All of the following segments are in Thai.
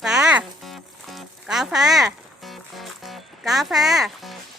แฟ กาแฟ กาแฟ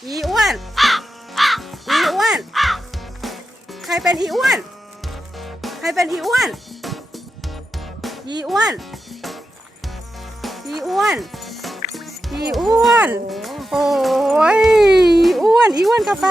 อีอ้วน อีอ้วน ใครเป็นอีอ้วน ใครเป็นอีอ้วน อีอ้วน อีอ้วน อีอ้วน โอ้ยอีอ้วน อีอ้วนกาแฟ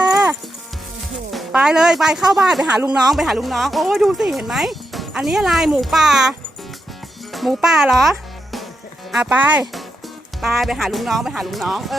ไปเลยไปเข้าบ้านไปหาลุงน้องไปหาลุงน้อง โอ้ยดูสิเห็นไหม อันนี้อะไรหมูป่า หมูป่าเหรอ อะไป ไปไปหาลุงน้องไปหาลุงน้อง เอ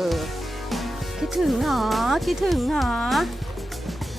อ คิดถึงเหรอ คิดถึงเหรอ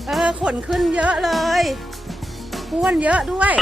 เออขนขึ้นเยอะเลยพ้วนเยอะด้วย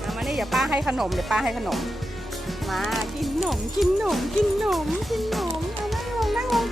เอามานี่เดี๋ยวป้าให้ขนมเดี๋ยวป้าให้ขนม มากินขนมกินขนมกินขนมกินขนมเอานั่งลงนั่งลง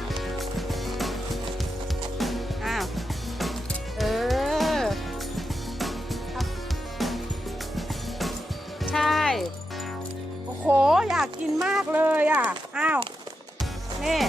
นี่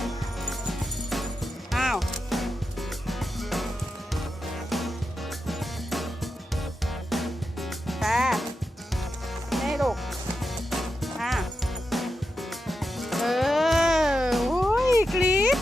อ้าว แต่นี่ลูก อะเออโอ้ยกรี๊ด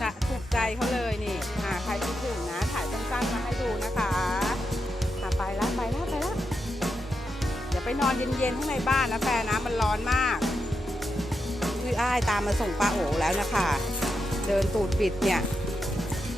จะถูกใจเขาเลยนี่ อ่า ใครคิดถึงนะ นอนเย็นๆข้างในบ้านนะแฟนนะมันร้อนมากพี่อ้ายตามมาส่งป้าโอแล้วนะคะ เดินตูดปิดเนี่ย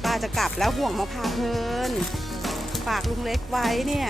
ป้าจะกลับแล้วห่วงมะพร้าวเพลินฝากลุงเล็กไว้เนี่ย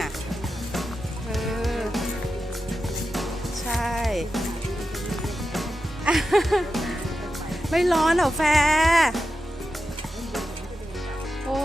เออใช่ ไม่ร้อนเหรอแฟร์โอ้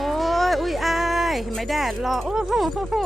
ยอุ้ยอายเห็นไหมแดดรอโอ้โหโอ้โห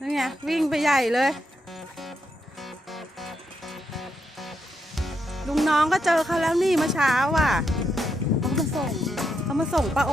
นี่ไงวิ่งไปใหญ่เลย ลุงน้องก็เจอเขาแล้วนี่เมื่อเช้าอะเขามาส่งเขามาส่งป้าโอ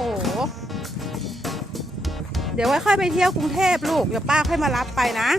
เดี๋ยวไว้ค่อยไปเที่ยวกรุงเทพลูก เดี๋ยวป้าค่อยมารับไปนะ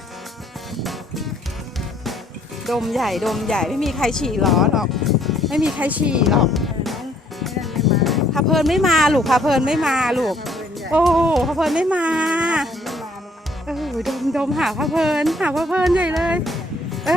ดมใหญ่ดมใหญ่ไม่มีใครฉี่ล้อหรอก ไม่มีใครฉี่หรอกพาเพลินไม่มาลูกพาเพลินไม่มาลูก โอ้พาเพลินไม่มา เออดมดมหาพระเพลินหาพระเพลินใหญ่เลย เอ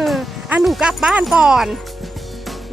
ออะหนูกลับบ้านก่อน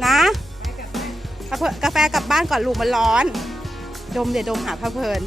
นะกาแฟกาแฟกลับบ้านก่อนลูกมันร้อน ดมเดี๋ยวดมหาพระเพลิน